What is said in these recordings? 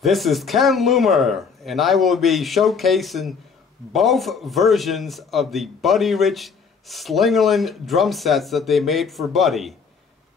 This is Ken Loomer, and I will be showcasing both versions of the Buddy Rich Slingerland drum sets that they made for Buddy.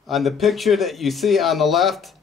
On the picture that you see on the left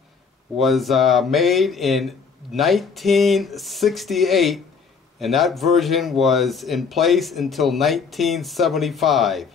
was uh, made in 1968, and that version was in place until 1975.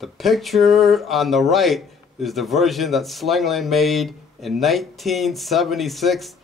The picture on the right is the version that Slingerland made in 1976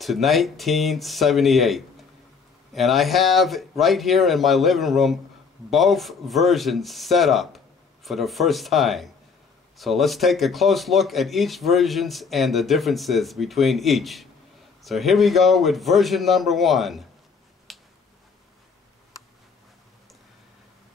to 1978. And I have right here in my living room both versions set up for the first time. So let's take a close look at each versions and the differences between each. So here we go with version number one.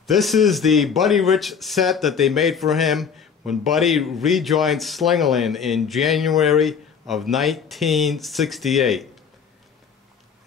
This is the Buddy Rich set that they made for him when Buddy rejoined Slingerland in January of 1968.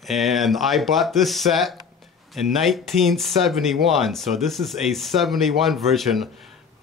And I bought this set in 1971, so this is a 71 version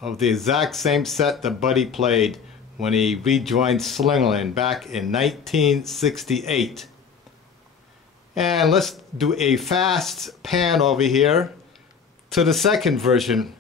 of the exact same set that Buddy played when he rejoined Slingerland back in 1968. And let's do a fast pan over here to the second version.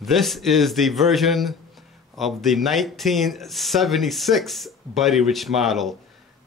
This is the version of the 1976 Buddy Rich model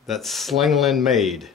that Slingerland made.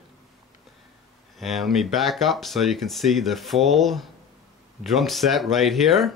And let me back up so you can see the full drum set right here.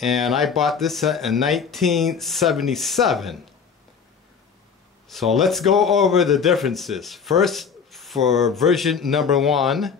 And I bought this in 1977. So let's go over the differences. First, for version number one,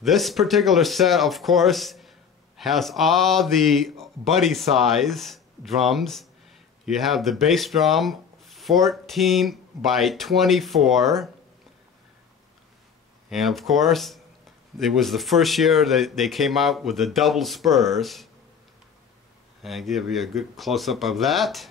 this particular set, of course, has all the buddy size drums. You have the bass drum 14 by 24 and of course it was the first year that they came out with the double spurs. And I give you a good close-up of that.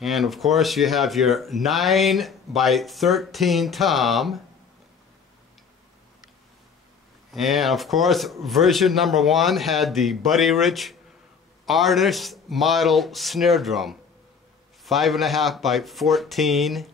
And of course you have your 9 by 13 tom. And of course version number one had the Buddy Rich artist model snare drum five and a half by 14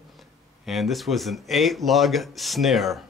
and this was an eight lug snare.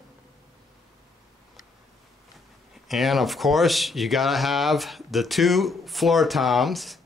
And of course you gotta have the two floor toms.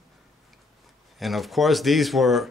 And of course these were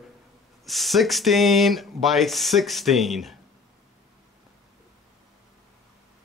16 by 16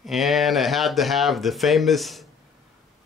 and it had to have the famous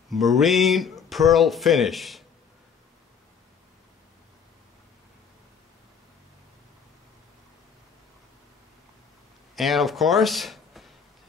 marine pearl finish And of course,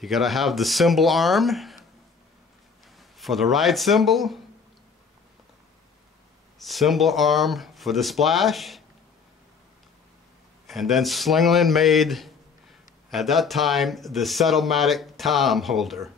you got to have the cymbal arm for the ride cymbal, cymbal arm for the splash, and then Slingerland made at that time the Set-O-Matic tom holder.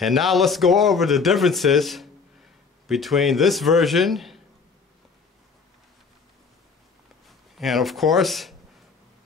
And now let's go over the differences between this version And of course,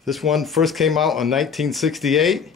this one first came out in 1968,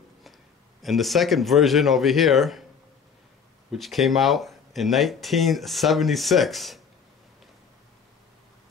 and the second version over here, which came out in 1976.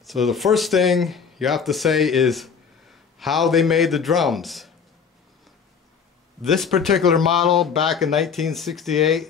So the first thing you have to say is how they made the drums. This particular model back in 1968,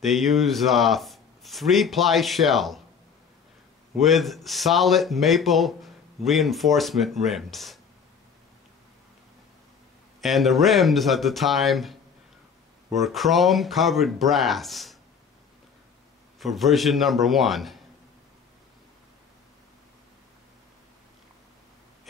they use a three-ply shell with solid maple reinforcement rims. And the rims at the time were chrome covered brass for version number one.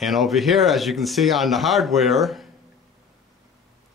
And over here, as you can see on the hardware,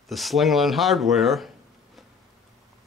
the Slingerland hardware,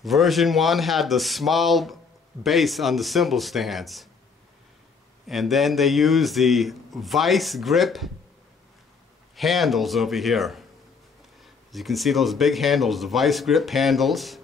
version one had the small base on the cymbal stands and then they use the vice grip handles over here. As you can see those big handles, the vice grip handles.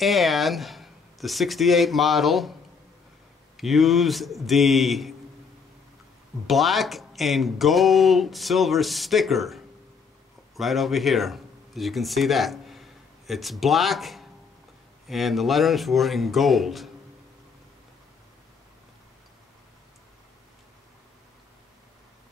And the 68 model use the black and gold silver sticker right over here. As you can see that. It's black and the letters were in gold.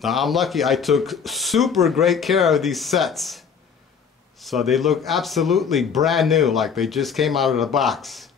Now I'm lucky I took super great care of these sets. So they look absolutely brand new, like they just came out of the box.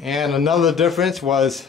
And another difference was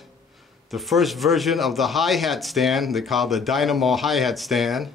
the first version of the hi-hat stand, they call the Dynamo hi-hat stand.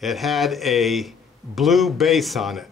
It had a blue base on it.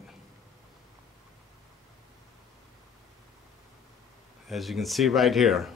As you can see right here.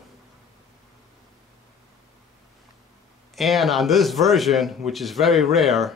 And on this version, which is very rare,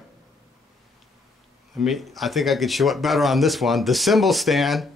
I mean, I think I could show it better on this one. The cymbal stand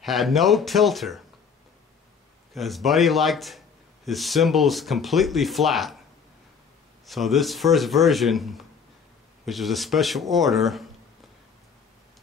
had no tilter because Buddy liked his cymbals completely flat. So this first version, which was a special order,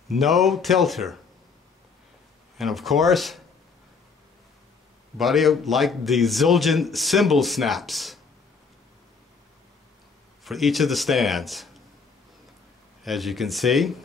no tilter. And of course, Buddy liked the Zildjian cymbal snaps for each of the stands. As you can see,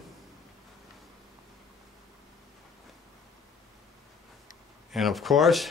and of course,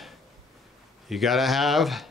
you got to have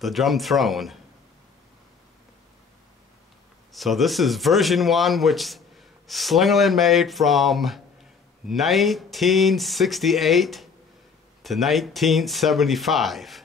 the drum throne. So this is version one, which Slingerland made from 1968 to 1975.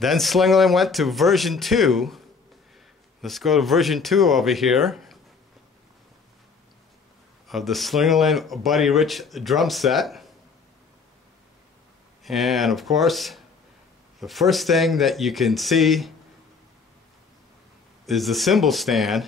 Then Slingerland went to version 2. Let's go to version 2 over here of the Slingerland Buddy Rich drum set. And of course, the first thing that you can see is the cymbal stand.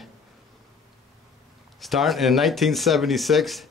Starting in 1976,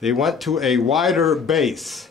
they went to a wider base.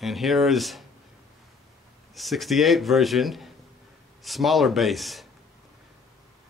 And here is 68 version, smaller base.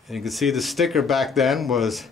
And you can see the sticker back then was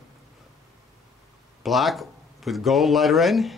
black with gold lettering.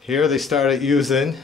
Here they started using,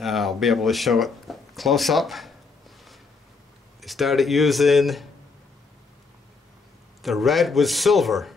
I'll be able to show it close up. They started using the red with silver.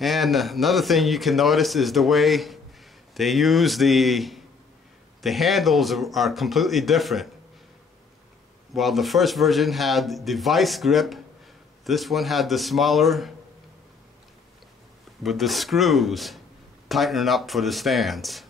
And another thing you can notice is the way they use the the handles are completely different. While the first version had the vice grip, this one had the smaller with the screws tightening up for the stands.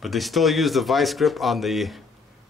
But they still use the vice grip on the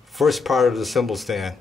first part of the cymbal stand.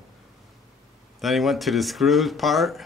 Then he went to the screw part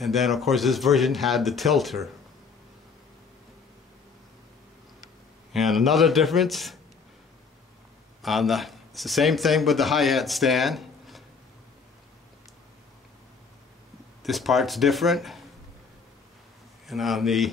and then of course this version had the tilter. And another difference on the, it's the same thing with the hi-hat stand. This part's different. And on the,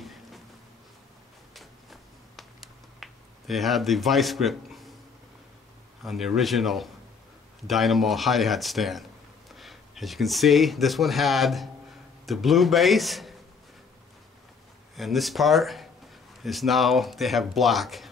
they had the vice grip on the original Dynamo hi-hat stand. As you can see, this one had the blue base and this part is now they have black.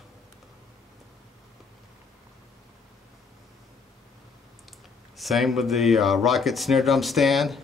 Same with the uh, rocket snare drum stand.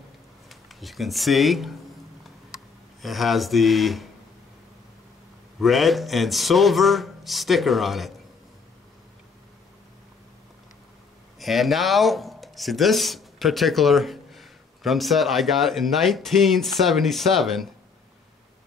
As you can see it has the red and silver sticker on it. And now see this particular drum set I got in 1977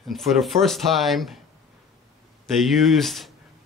and for the first time they used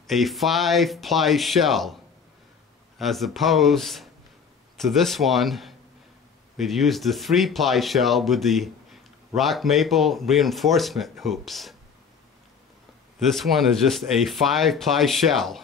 a five ply shell as opposed to this one. We'd used the three ply shell with the rock maple reinforcement hoops. This one is just a five ply shell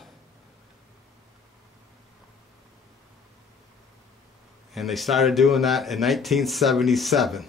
and they started doing that in 1977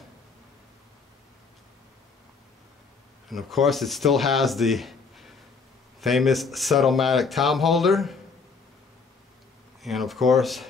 and of course it still has the famous Set-O-Matic tom holder. And of course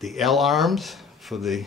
the L arms for the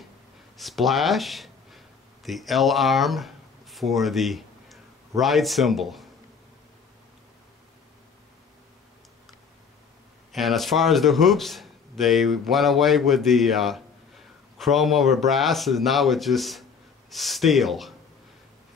splash the L arm for the ride cymbal and as far as the hoops they went away with the uh, chrome over brass and now it's just steel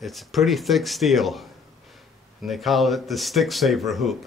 It's pretty thick steel, and they call it the stick saver hoop.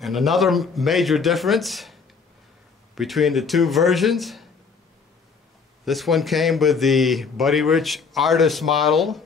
And another major difference between the two versions, this one came with the Buddy Rich Artist model,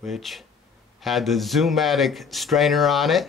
which had the Zoomatic strainer on it,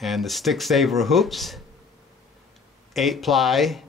and the stick saver hoops, 8 ply,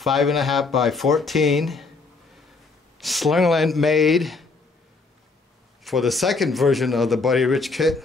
5.5 by 14, Slingerland made for the second version of the Buddy Rich kit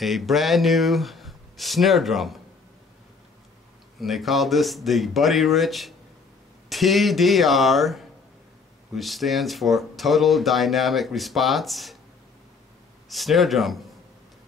a brand new snare drum. And they called this the Buddy Rich TDR, which stands for Total Dynamic Response snare drum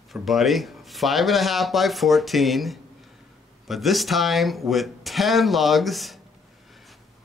for Buddy. Five and a half by 14, but this time with 10 lugs.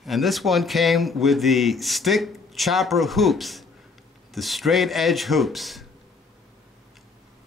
And this one came with the stick chopper hoops, the straight edge hoops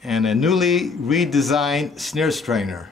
and a newly redesigned snare strainer,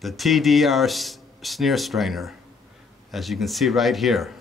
the TDR snare strainer, as you can see right here.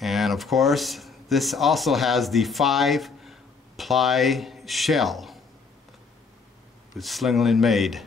And of course, this also has the five ply shell with Slingerland made.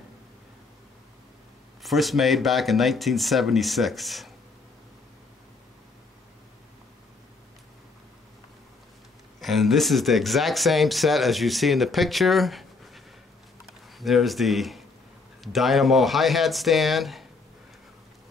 First made back in 1976. And this is the exact same set as you see in the picture. There's the Dynamo hi-hat stand,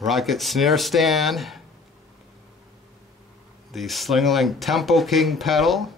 rocket snare stand, the Slingerland Tempo King pedal.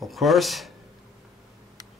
Of course,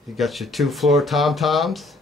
you got your two floor tom-toms.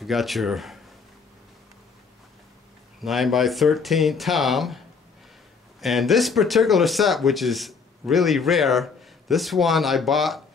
You got your 9 by 13 tom. And this particular set, which is really rare, this one I bought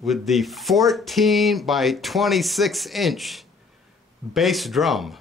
with the 14 by 26 inch bass drum.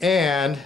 And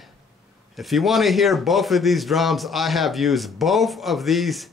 if you want to hear both of these drums, I have used both of these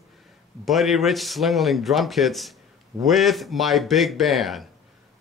Buddy Rich Slingerland drum kits with my big band.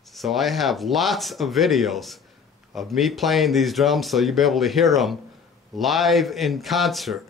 So I have lots of videos of me playing these drums so you'll be able to hear them live in concert.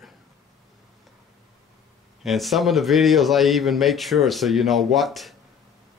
And some of the videos I even make sure so you know what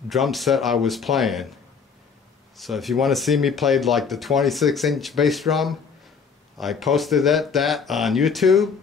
drum set I was playing. So if you want to see me play like the 26 inch bass drum, I posted that, that on YouTube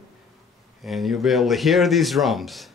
and you'll be able to hear these drums.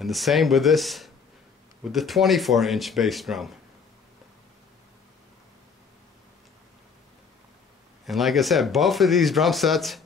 And the same with this, with the 24 inch bass drum. And like I said, both of these drum sets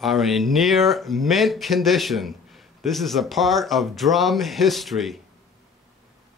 are in near mint condition. This is a part of drum history.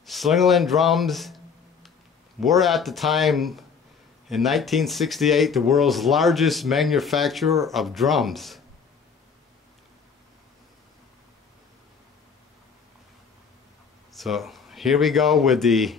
Slingerland drums were at the time in 1968 the world's largest manufacturer of drums. So here we go with the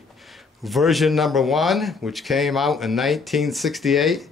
version number one, which came out in 1968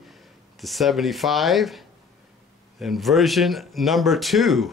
to 75. And version number two,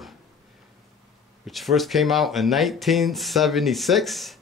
which first came out in 1976.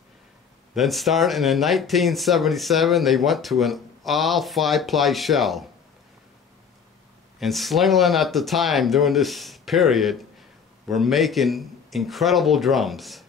Then starting in 1977, they went to an all five ply shell. And Slingerland at the time, during this period, were making incredible drums.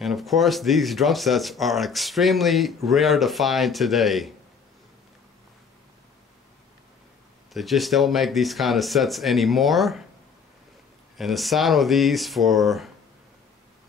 And of course, these drum sets are extremely rare to find today. They just don't make these kind of sets anymore. And the sound of these for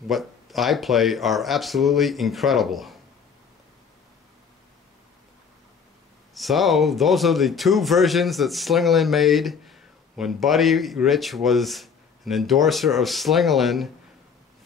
what I play are absolutely incredible. So those are the two versions that Slingerland made when Buddy Rich was an endorser of Slingerland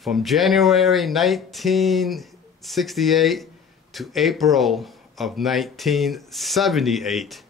from January 1968 to April of 1978.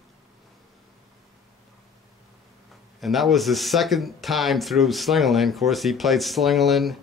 And that was his second time through Slingerland. Of course, he played Slingerland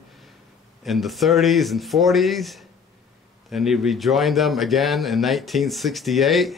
in the 30s and 40s. Then he rejoined them again in 1968.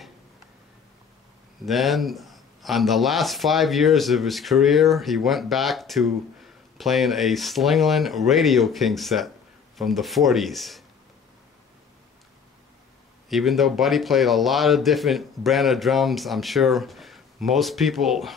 Then, on the last five years of his career, he went back to playing a Slingerland Radio King set from the 40s. Even though Buddy played a lot of different brand of drums, I'm sure most people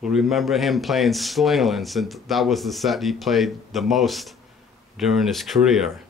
will remember him playing Slingerland since that was the set he played the most during his career.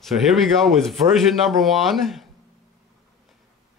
So here we go with version number one.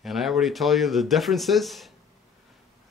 And I already told you the differences.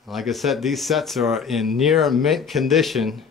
Like I said, these sets are in near mint condition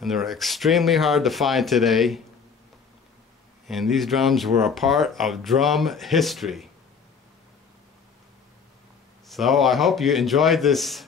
and they're extremely hard to find today. And these drums were a part of drum history. So I hope you enjoyed this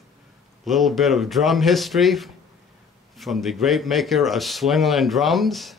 little bit of drum history from the great maker of Slingerland drums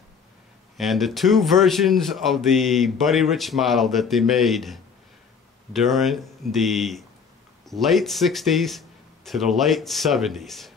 and the two versions of the Buddy Rich model that they made during the late 60s to the late 70s.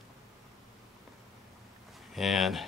And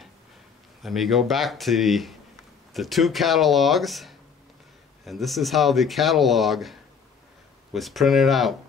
let me go back to the, the two catalogs. And this is how the catalog was printed out.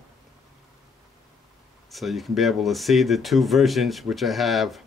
So you can be able to see the two versions which I have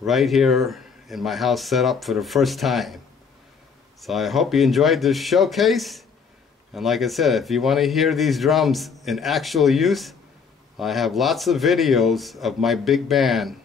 right here in my house set up for the first time. So I hope you enjoyed this showcase. And like I said, if you want to hear these drums in actual use, I have lots of videos of my big band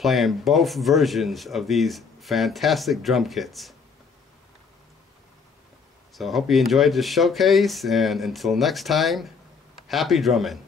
playing both versions of these fantastic drum kits. So I hope you enjoyed this showcase and until next time, happy drumming.